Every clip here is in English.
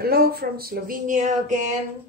Hello from Slovenia again.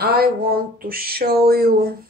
I want to show you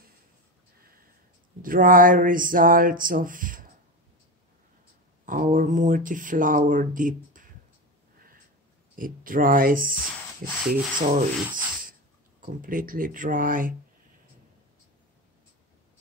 dry results of our multi-flower dip. It dries, you see it's all, it's completely dry.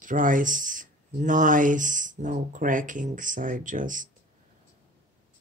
Dries nice, no crackings, I just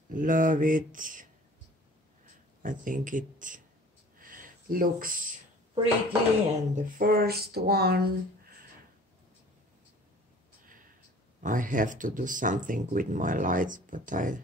love it. I think it looks pretty and the first one I have to do something with my lights but I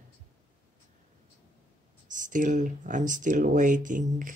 still I'm still waiting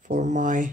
for my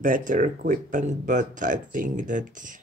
better equipment but I think that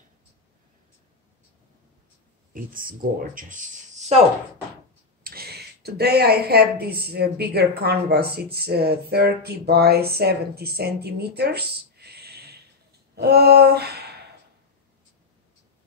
it's gorgeous. So Today I have this uh, bigger canvas, it's uh, 30 by 70 centimeters. Uh,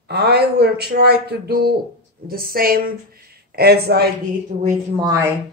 I will try to do the same as I did with my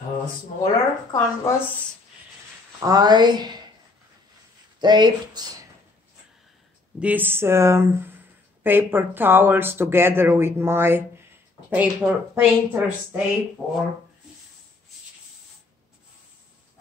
uh, smaller canvas. I taped these um, paper towels together with my paper painter's tape or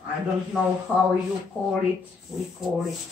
I don't know how you call it, we call it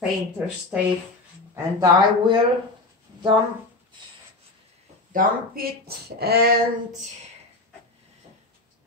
painter's tape and I will dump dump it and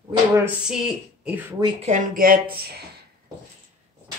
we will see if we can get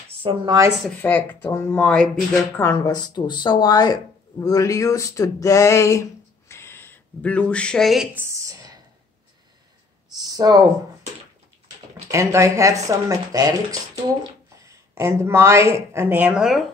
some nice effect on my bigger canvas too. So I will use today blue shades. So, and I have some metallics too. And my enamel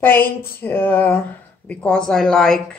paint, uh, because I like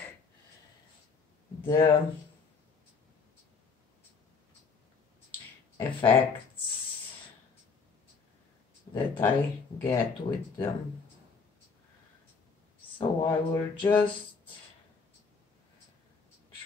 the effects that I get with them. So I will just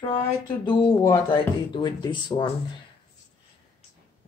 try to do what I did with this one.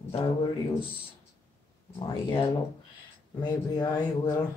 And I will use my yellow. Maybe I will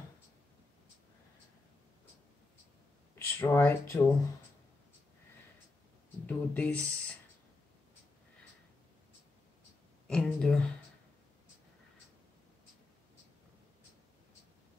try to do this in the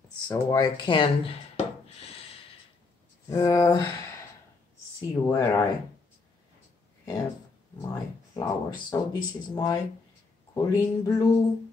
so I can uh, see where I have my flowers. So this is my Colleen blue.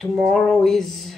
Tomorrow is,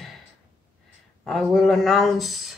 I will announce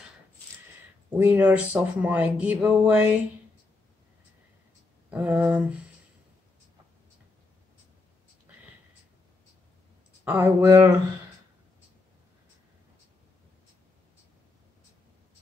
winners of my giveaway. Um, I will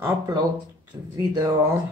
upload video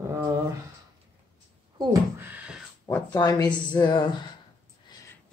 uh, who what time is uh,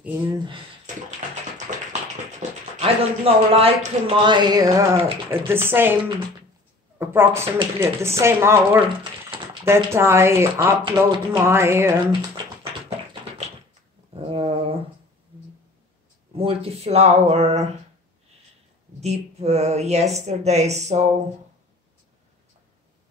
in I don't know, like my, uh, the same, approximately at the same hour that I upload my um, uh, multi-flower dip uh, yesterday, so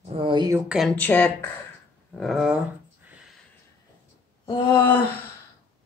uh, you can check uh, uh,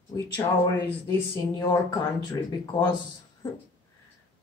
which hour is this in your country because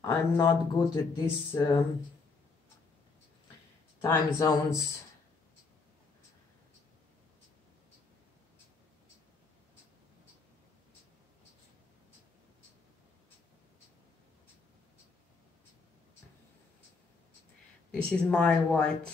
I'm not good at these um, time zones. This is my white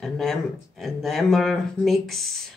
enam enamel mix.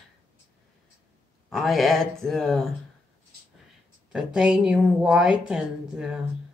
I add uh, titanium white and uh,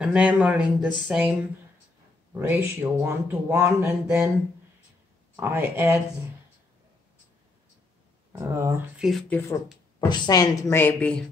enamel in the same ratio, one to one, and then I add uh, 50% maybe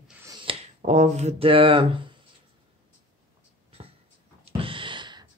of the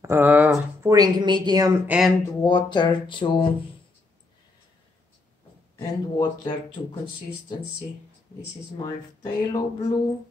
uh, pouring medium and water to and water to consistency. This is my phthalo blue.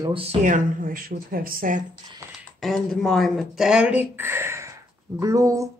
Phthalocyan, I should have said, and my metallic blue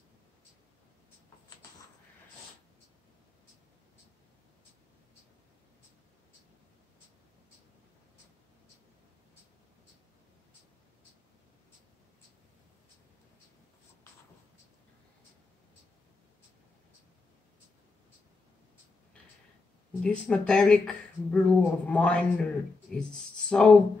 this metallic blue of mine is so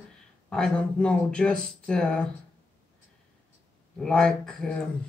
I don't know just uh, like um,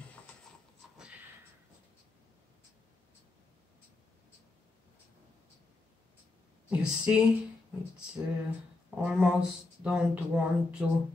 you see it's uh, almost don't want to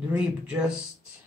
drip just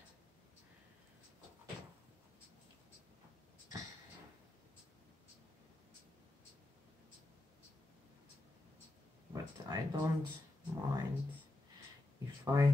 I don't mind. If I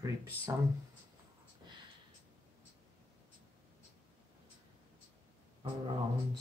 drip some around.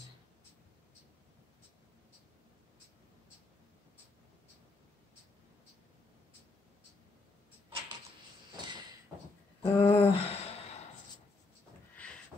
Uh,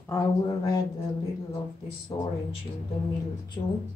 I will add a little of this orange in the middle too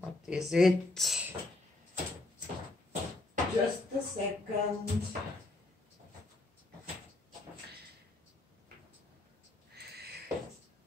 What is it? Just a second.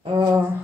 Uh,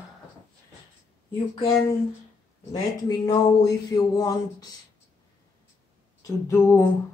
you can let me know if you want to do,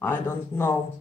I don't know,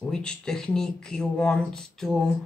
which technique you want to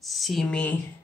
see me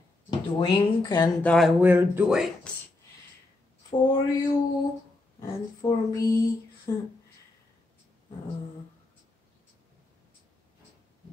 doing and I will do it for you and for me. Uh,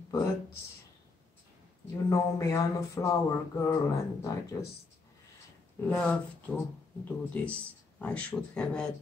but you know me I'm a flower girl and I just love to do this. I should have had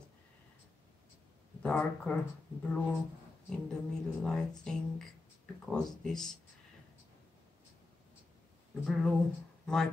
darker blue in the middle I think because this blue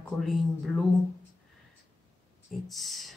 Colleen blue. It's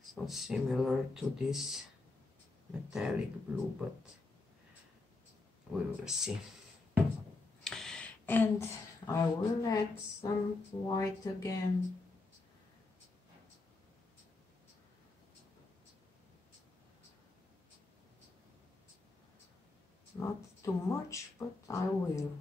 so similar to this metallic blue but we will see. And I will add some white again. Not too much but I will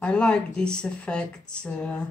I like this effect uh,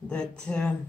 that um,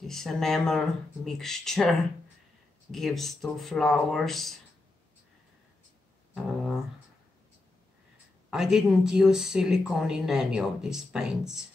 this enamel mixture gives to flowers. Uh, I didn't use silicone in any of these paints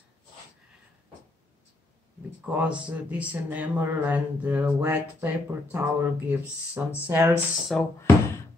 because uh, this enamel and uh, wet paper towel gives some cells so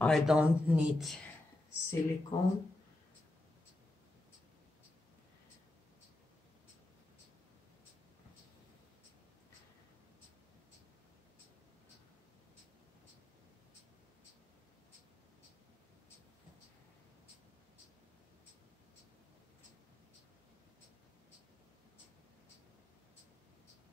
I don't need silicone.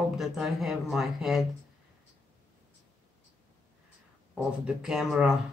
Hope that I have my head off the camera.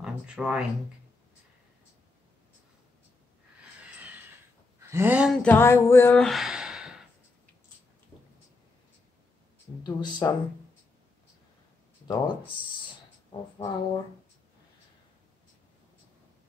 I'm trying. And I will do some dots of our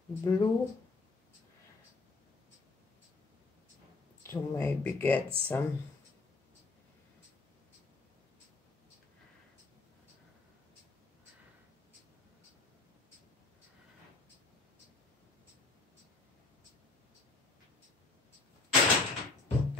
blue to maybe get some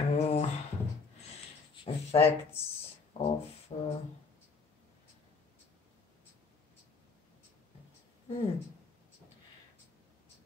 uh, effects of uh, hmm,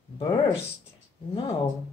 burst? No.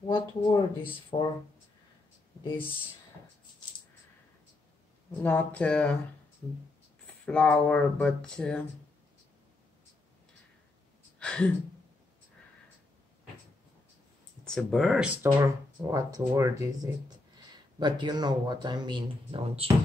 What word is for this? Not a flower but uh, it's a burst or what word is it? But you know what I mean don't you?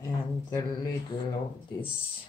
And a little of this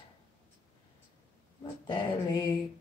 metallic.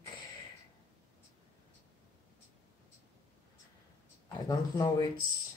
I don't know it's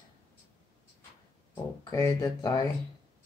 okay that I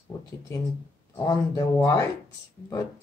put it in on the white but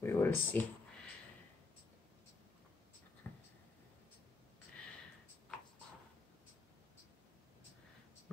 we will see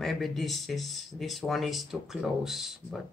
maybe this is this one is too close but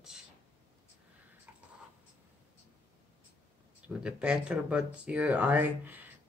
to the petal but uh, I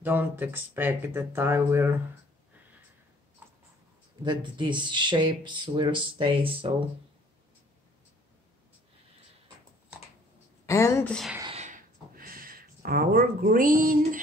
don't expect that I will that these shapes will stay so. And our green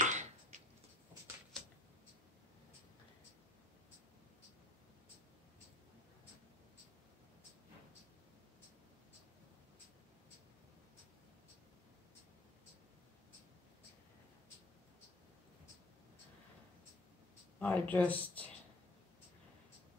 I just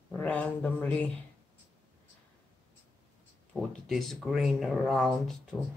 randomly put this green around to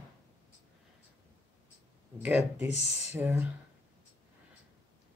get this uh,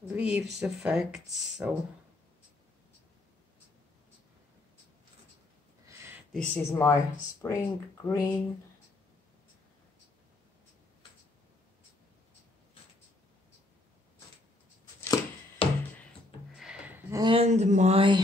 leaves effect so. This is my spring green and my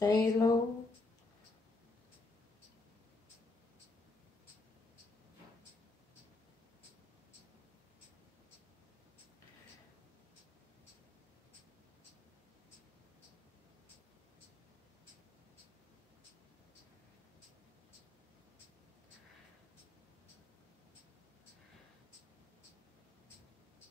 Phthalo.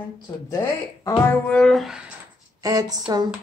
And today I will add some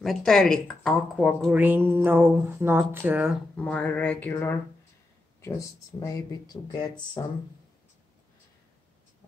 metallic aqua green. No not uh, my regular. Just maybe to get some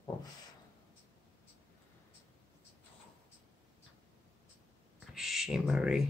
of shimmery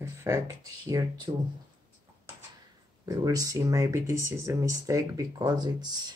effect here too. We will see. Maybe this is a mistake because it's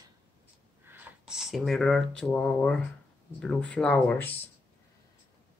similar to our blue flowers.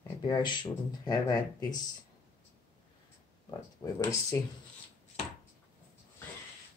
Maybe I shouldn't have had this, but we will see.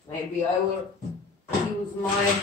Maybe I will use my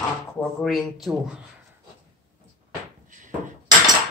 aqua green too.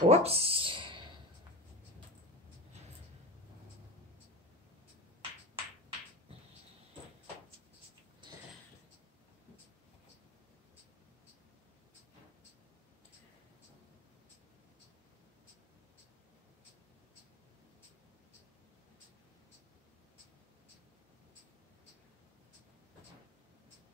Whoops.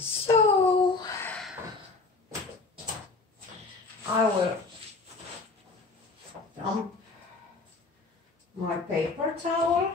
So I will dump my paper towel.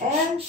And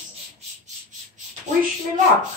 wish me luck.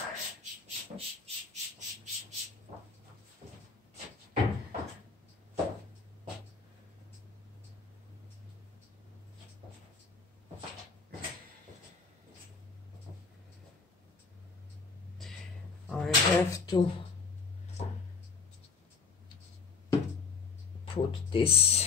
I have to put this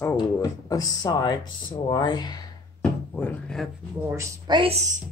over aside so I will have more space.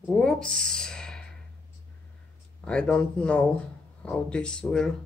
Whoops. I don't know how this will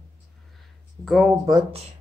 go, but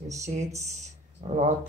you see it's a lot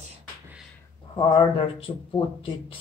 harder to put it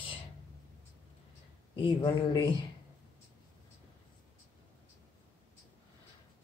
evenly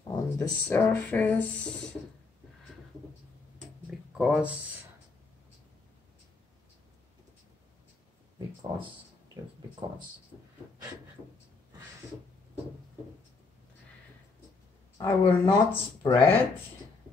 on the surface because because just because. I will not spread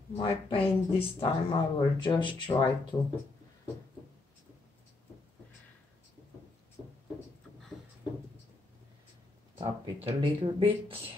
my paint this time I will just try to tap it a little bit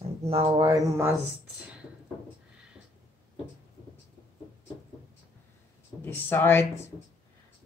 and now I must decide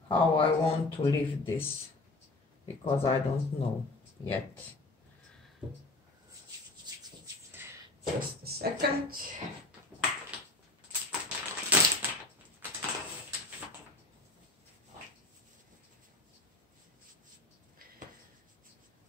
how I want to leave this because I don't know yet. Just a second.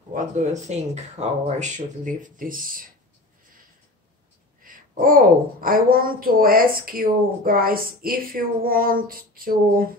What do you think how I should leave this oh I want to ask you guys if you want to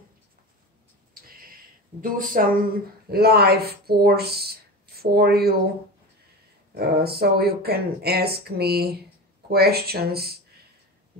do some live pours for you uh, so you can ask me questions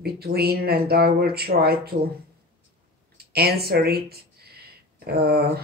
between and I will try to answer it uh,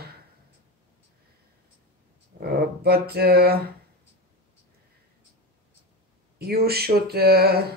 uh, but uh, you should uh,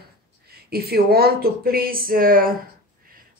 if you want to please uh,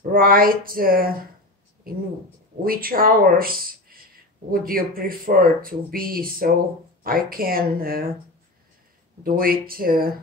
write in which hours would you prefer to be so I can uh, do it uh,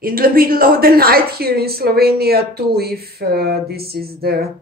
in the middle of the night here in Slovenia too if uh, this is the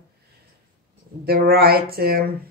the right um,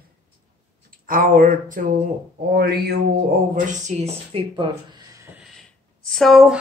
hour to all you overseas people. So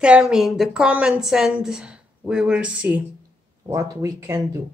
tell me in the comments and we will see what we can do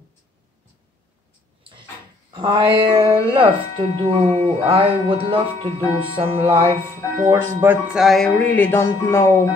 I uh, love to do, I would love to do some live pours, but I really don't know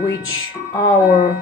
which hour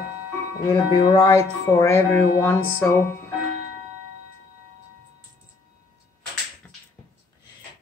will be right for everyone, so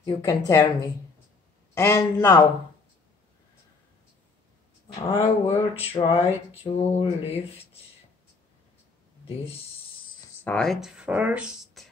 you can tell me. And now, I will try to lift this side first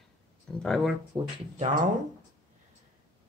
and I will put it down.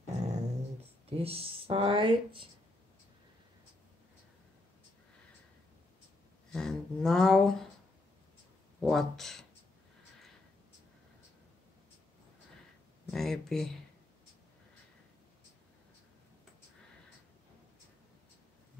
And this side. And now what? Maybe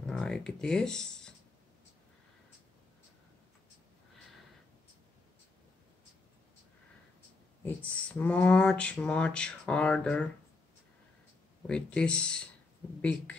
like this. It's much much harder with this big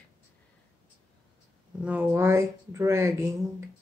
no why dragging.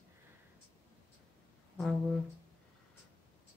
I will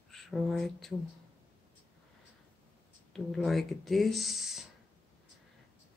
try to do like this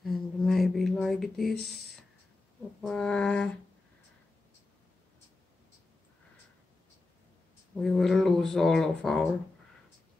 and maybe like this We will lose all of our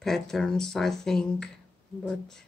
patterns I think but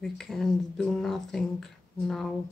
we can't do nothing now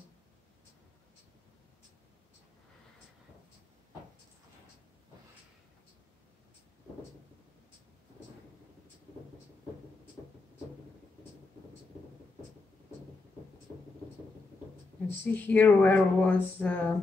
see here where was uh,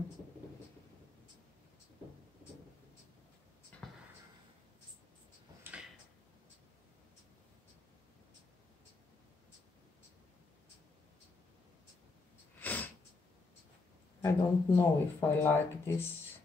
I don't know if I like this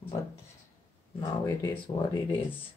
but now it is what it is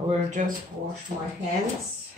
I will just wash my hands.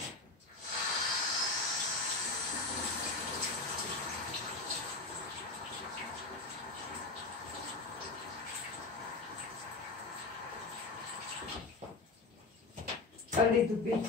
A little bit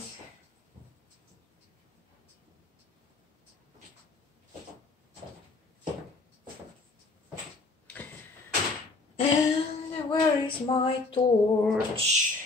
And where is my torch?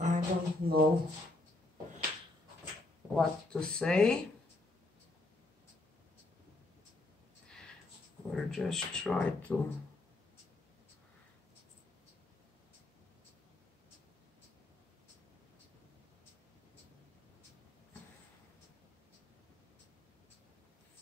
I don't know what to say. We'll just try to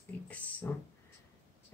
fix some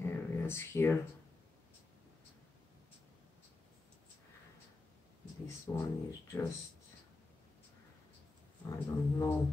areas here. This one is just I don't know.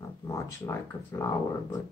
Not much like a flower but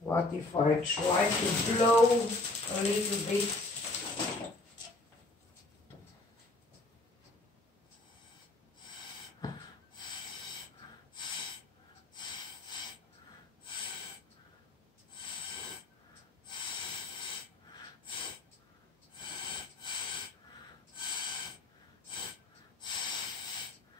what if I try to blow a little bit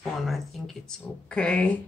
This one, I think it's okay.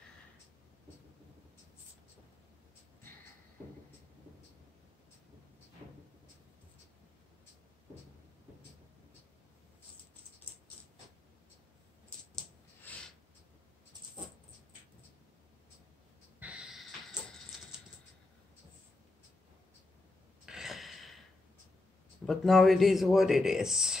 But now it is what it is.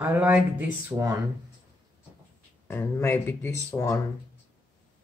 I like this one and maybe this one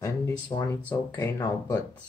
and this one it's okay now but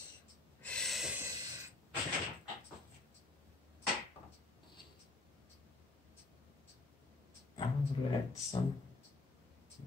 I will add some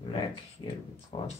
black here because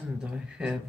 and I have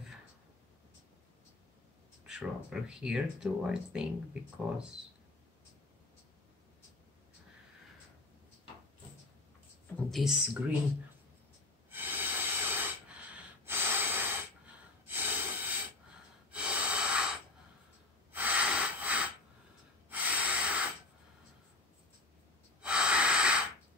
trouble here too I think because this green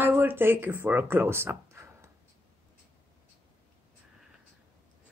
I will take you for a close-up.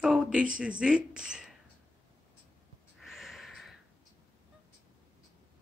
So this is it.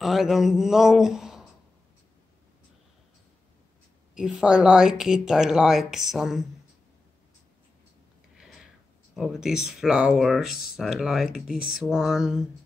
I don't know if I like it. I like some of these flowers. I like this one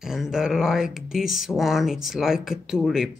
and I like this one it's like a tulip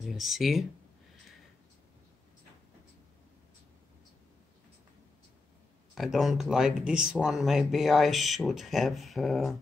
you see. I don't like this one. Maybe I should have uh,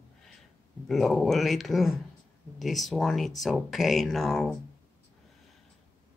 blow a little. This one it's okay now.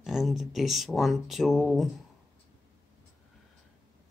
And this one too.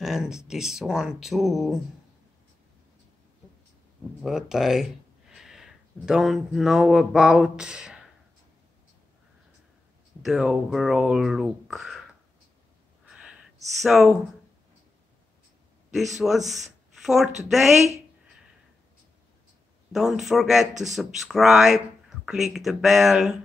And this one too. But I don't know about the overall look. So this was for today. Don't forget to subscribe, click the bell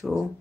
to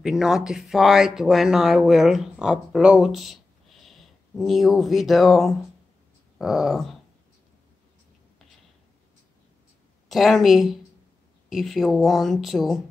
be notified when I will upload new video. Uh, tell me if you want to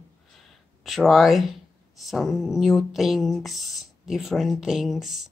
try some new things, different things,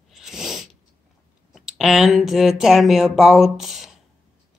and uh, tell me about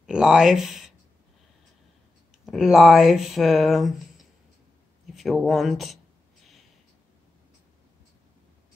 life. Life, uh, if you want.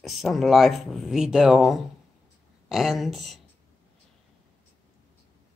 Some live video, and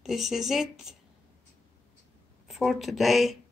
this is it for today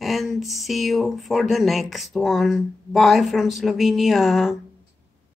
and see you for the next one. Bye from Slovenia.